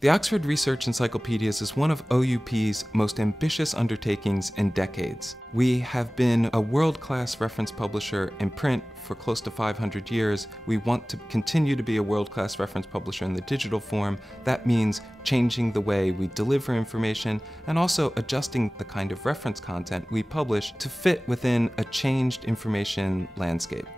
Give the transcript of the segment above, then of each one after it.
The Oxford Research Encyclopedias is one of OUP's most ambitious undertakings in decades. We have been a world-class reference publisher in print for close to 500 years. We want to continue to be a world-class reference publisher in the digital form. That means changing the way we deliver information and also adjusting the kind of reference content we publish to fit within a changed information landscape.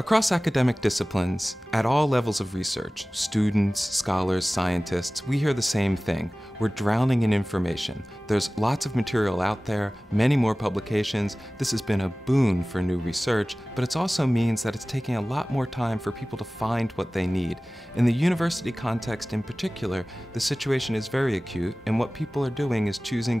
Across academic disciplines, at all levels of research, students, scholars, scientists, we hear the same thing. We're drowning in information. There's lots of material out there, many more publications. This has been a boon for new research, but it also means that it's taking a lot more time for people to find what they need. In the university context in particular, the situation is very acute, and what people are doing is choosing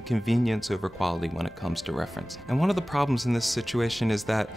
convenience over quality when it comes to reference. And one of the problems in this situation is that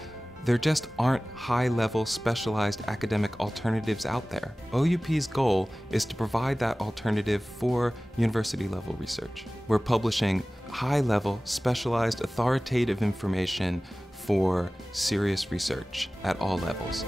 there just aren't high-level specialized academic alternatives out there. OUP's goal is to provide that alternative for university-level research. We're publishing high-level, specialized, authoritative information for serious research at all levels.